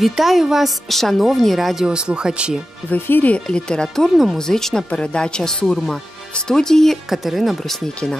Вітаю вас, шановні радіослухачі! В ефірі літературно-музична передача Сурма в студії Катерина Бруснікіна.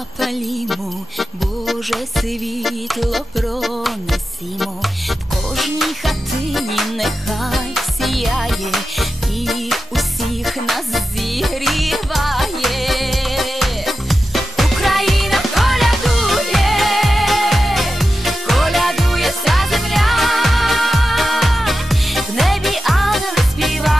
Запалімо, Боже світло пронесімо,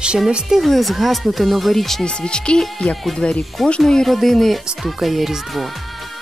Ще не встигли згаснути новорічні свічки, як у двері кожної родини стукає Різдво.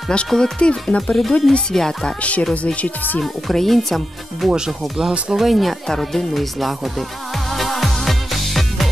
Наш колектив напередодні свята щиро зичить всім українцям Божого благословення та родинної злагоди.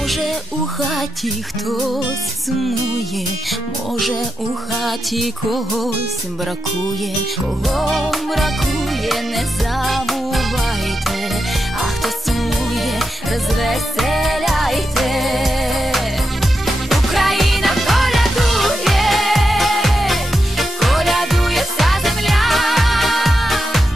Може, у хаті хтось сумує, може, у хаті когось бракує, кого бракує, не забувайте, а хто сумує, розвеселяйте.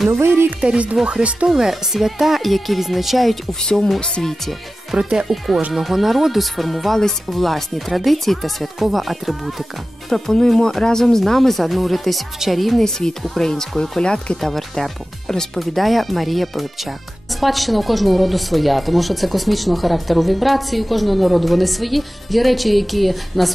Новий рік та Різдво Христове свята, які відзначають у всьому світі. Проте у кожного народу сформувались власні традиції та святкова атрибутика. Пропонуємо разом з нами зануритись в чарівний світ української колядки та вертепу, розповідає Марія Пилипчак. Спадщина у кожного роду своя, тому що це космічного характеру вібрації. У кожного народу вони свої. Є речі, які нас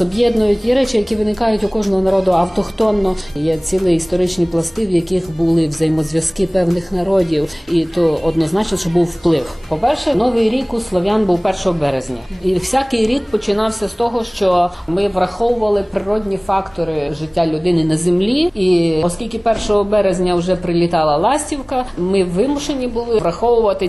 об'єднують, є речі, які виникають у кожного народу автохтонно. Є цілі історичні пласти, в яких були взаємозв'язки певних народів, і то однозначно, що був вплив. По перше, новий рік у слов'ян був 1 березня, і всякий рік починався з того, що ми враховували природні фактори життя людини на землі. І оскільки 1 березня вже прилітала ластівка, ми вимушені були враховувати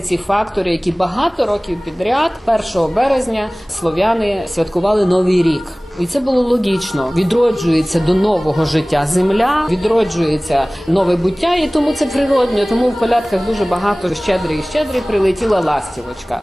ці фактори, які багато років підряд, 1 березня, слов'яни святкували новий рік. І це було логічно. Відроджується до нового життя земля, відроджується нове буття, і тому це природньо. Тому в колядках дуже багато щедрий щедрий прилетіла ластівочка.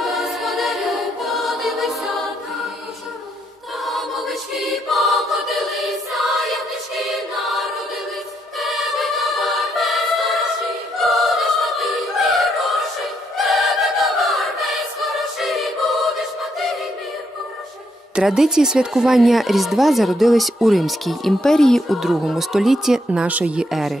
Традиції святкування Різдва зародились у Римській імперії у другому столітті нашої ери.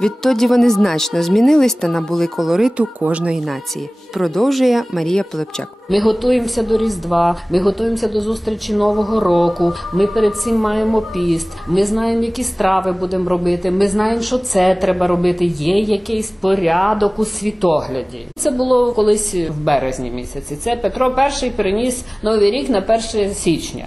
Відтоді вони значно змінились та набули колориту кожної нації. Продовжує Марія Пилипчак. Ми готуємося до Різдва, ми готуємося до зустрічі Нового року. Ми перед цим маємо піст. Ми знаємо, які страви будемо робити. Ми знаємо, що це треба робити. Є якийсь порядок у світогляді. Це було колись в березні місяці. Це Петро І переніс новий рік на 1 січня,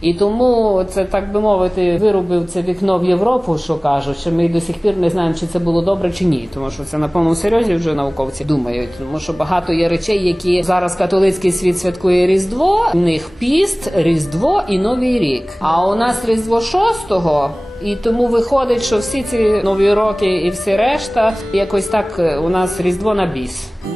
і тому це так би мовити, виробив це вікно в Європу, що кажуть. Що ми до сих пір не знаємо, чи це було добре чи ні, тому що це на повному серйозі вже науковці думають. Тому що багато є речей, які зараз католицький світ святкує Різдво. У них піст, Різдво і Новий рік. А у нас Різдво 6-го, І тому виходить, що всі ці нові роки і всі решта якось так е, у нас Різдво на біс.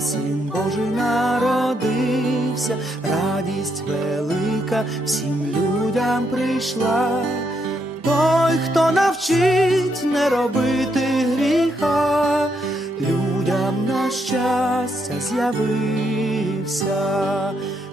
Син Божий народився, радість велика всім людям прийшла. Той, хто навчить не робити гріха, на щастя з'явився,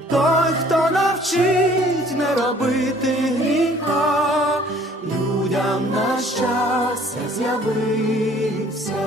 той, хто навчить не робити гріха, людям на щастя з'явився,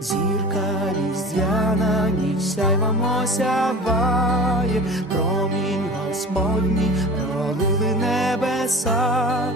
зірка різдвяна, ніч сяйвом осяває, промінь Господній пролили небеса.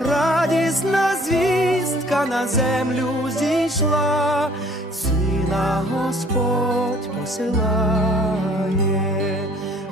Радісна звістка на землю зійшла, сина Господь посилає,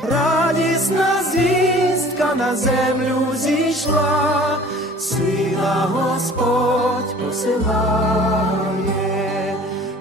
радісна звістка на землю зійшла, сина Господь посилає,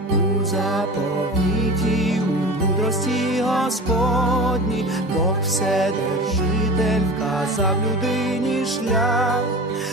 у заповіті, у мудрості Господні, Бог вседержитель вказав людині шлях.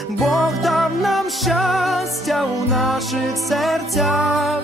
Бог дав нам щастя у наших серцях,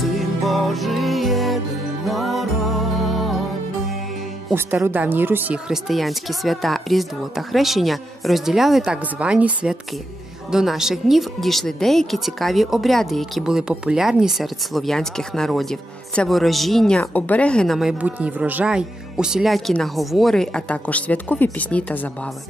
Син Божий єдинородний. У стародавній Русі християнські свята Різдво та Хрещення розділяли так звані святки. До наших днів дійшли деякі цікаві обряди, які були популярні серед слов'янських народів. Це ворожіння, обереги на майбутній врожай, усілякі наговори, а також святкові пісні та забави.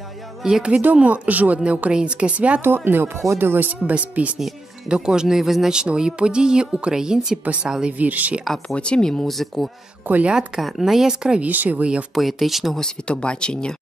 Як відомо, жодне українське свято не обходилось без пісні. До кожної визначної події українці писали вірші, а потім і музику. Колядка найяскравіший вияв поетичного світобачення.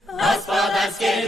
Че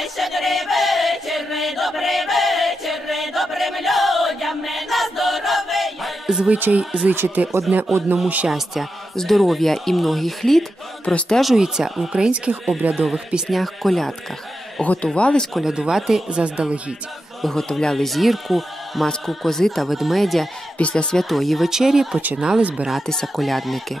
Звичай зичити одне одному щастя, здоров'я і многих літ простежується в українських обрядових піснях колядках. Готувались колядувати заздалегідь, виготовляли зірку, маску кози та ведмедя. Після святої вечері починали збиратися колядники.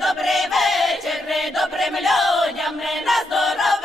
Добрий вечір, добрим людям на здоров'я.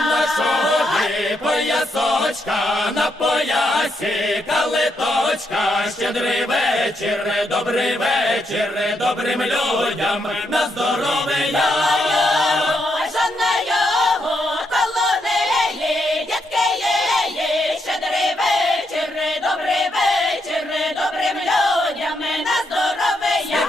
А на поясочка, на поясі калиточка, щедрий вечір, добрий вечір, добрим людям. На здоров'я.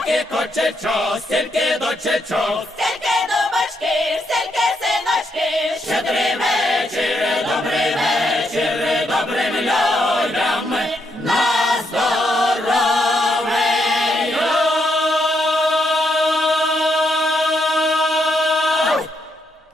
Стільки кочечок, стільки дочечок, Стільки до башки,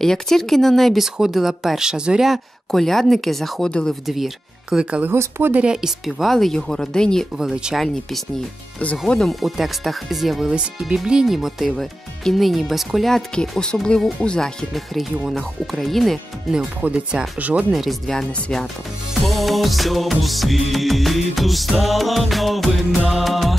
Як тільки на небі сходила перша зоря, колядники заходили в двір, кликали господаря і співали його родині величальні пісні. Згодом у текстах з'явились і біблійні мотиви, і нині без колядки, особливо у західних регіонах України, не обходиться жодне різдвяне свято. По всьому світу стала новина,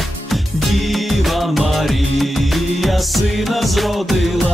Діва Марія сина зродила,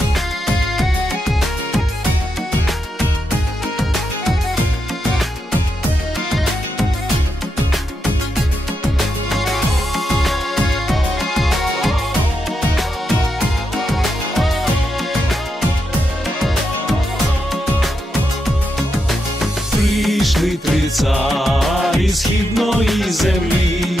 Прийшли і східної землі,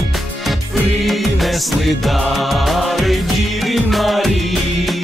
принесли дари Діві Марії,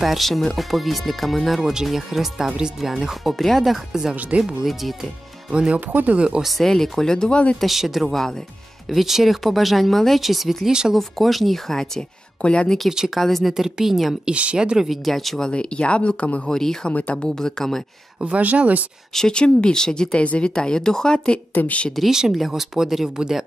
першими оповісниками народження Христа в різдвяних обрядах завжди були діти. Вони обходили оселі, колядували та щедрували. Від щирих побажань малечі світлішало в кожній хаті. Колядників чекали з нетерпінням і щедро віддячували яблуками, горіхами та бубликами. Вважалось, що чим більше дітей завітає до хати, тим щедрішим для господарів буде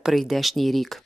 прийдешній рік.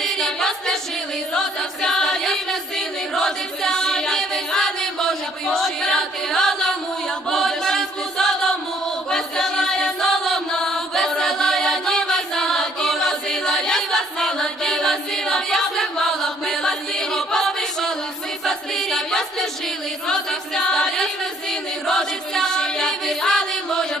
Поспішили, родився, я сили, родився, діви не може пощиряти, галамуя, подь баранку додому, весела я солона, весела я діва зріла, діва сміла, діва сина, в'язка мала, мила сіго поспішила, мій пастирі поспішили, родився, я сили, родився, діви алілуя,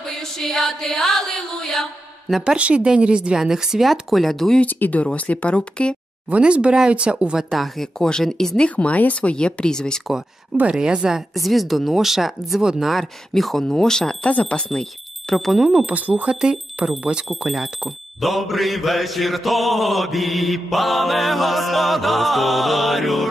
поющияти, алілуя. На перший день різдвяних свят колядують і дорослі парубки. Вони збираються у ватаги, кожен із них має своє прізвисько береза, звіздоноша, дзвонар, міхоноша та запасний. Пропонуємо послухати парубоцьку колядку. Добрий вечір тобі, пане господарю,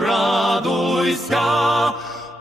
радуйся,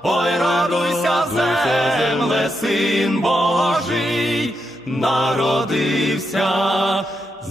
ой, радуйся, земле, син Божий, народився,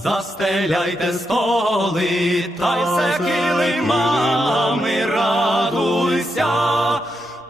застеляйте столи, та й се килимами, радуйся,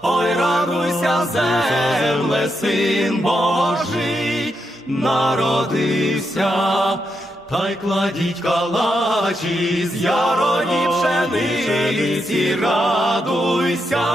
ой, радуйся, земле, син Божий, народився. Та й кладіть калачі з яроні пшениці, радуйся,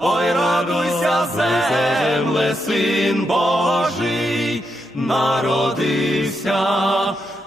ой, радуйся, земле, син Божий, народився,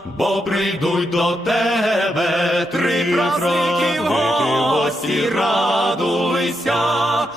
бо прийдуть до тебе три праздники в гості, радуйся,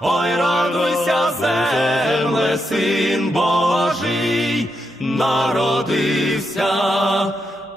ой, радуйся, земле, син Божий, народився,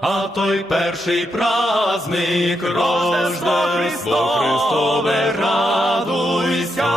а той перший праздник Рождество Христове, радуйся,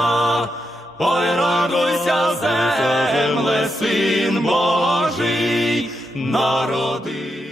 ой, радуйся, земле, син Божий, народився.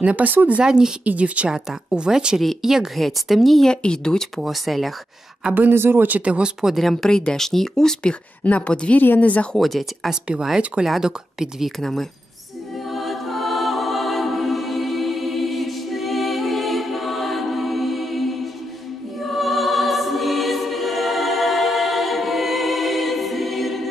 Не пасуть задніх і дівчата. Увечері, як геть стемніє, йдуть по оселях. Аби не зурочити господарям прийдешній успіх, на подвір'я не заходять, а співають колядок під вікнами.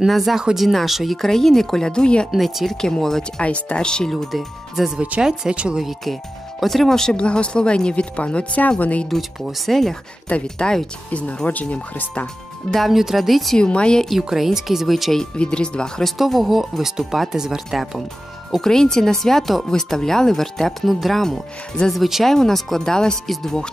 На заході нашої країни колядує не тільки молодь, а й старші люди. Зазвичай це чоловіки. Отримавши благословення від пан Отця, вони йдуть по оселях та вітають із народженням Христа. Давню традицію має і український звичай від Різдва Христового виступати з вертепом. Українці на свято виставляли вертепну драму. Зазвичай вона складалась із двох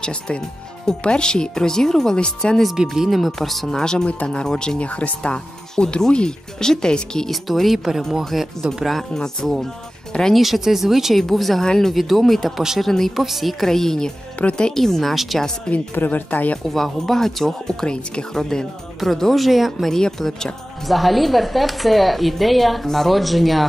частин. У першій розігрували сцени з біблійними персонажами та народження Христа. У другій житейській історії перемоги добра над злом. Раніше цей звичай був загальновідомий та поширений по всій країні, проте і в наш час він привертає увагу багатьох українських родин. Продовжує Марія Пилипчак. Взагалі, вертеп це ідея народження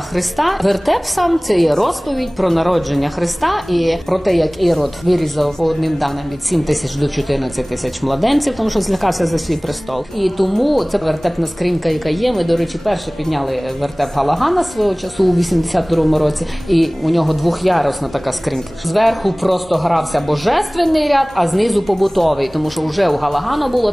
Христа. Вертеп сам це є розповідь про народження Христа і про те, як Ірод вирізав по одним даним від 7 тисяч до 14 тисяч младенців, тому що злякався за свій престол. І тому це вертепна скринька, яка є. Ми, до речі, перше підняли вертеп Галагана свого часу у 82-му році, і у нього двохярусна така скринька. Зверху просто грався божественний ряд, а знизу побутовий, тому що вже у Галагана було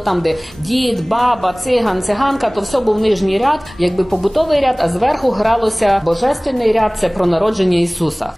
там, де дід, баба, циган, циганка, то все був нижній ряд, якби побутовий ряд, а зверху гралося божественний ряд. Це про народження Ісуса.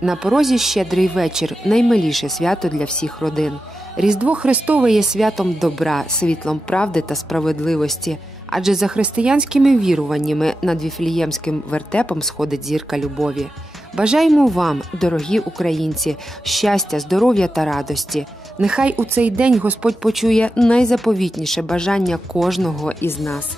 На порозі щедрий вечір наймиліше свято для всіх родин. Різдво Христове є святом добра, світлом правди та справедливості. Адже за християнськими віруваннями над віфліємським вертепом сходить зірка любові. Бажаємо вам, дорогі українці, щастя, здоров'я та радості. Нехай у цей день Господь почує найзаповітніше бажання кожного із нас.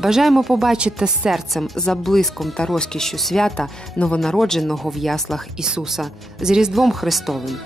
Бажаємо побачити серцем за блиском та розкішшю свята новонародженого в яслах Ісуса з Різдвом Христовим.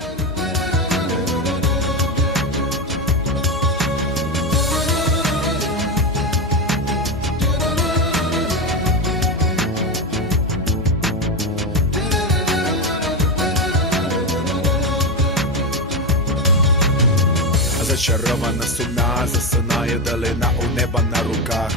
Зачарована сумна, засинає далина у неба на руках.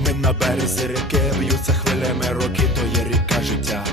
Ми на березі ріки б'ються хвилями роки, то є ріка життя.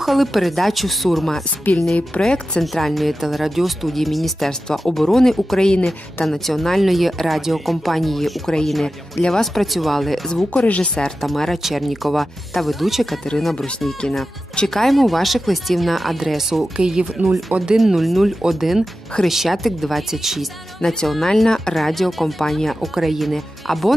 Слухали передачу Сурма, спільний проект Центральної телерадіостудії Міністерства оборони України та Національної радіокомпанії України. Для вас працювали звукорежисер Тамара Чернікова та ведуча Катерина Бруснікіна. Чекаємо ваших листів на адресу Київ 01001 Хрещатик 26 Національна радіокомпанія України або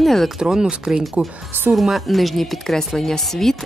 на електронну скриньку сурма нижнє підкреслення світ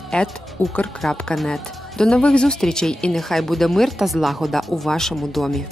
ukr.net. До нових зустрічей і нехай буде мир та злагода у вашому домі.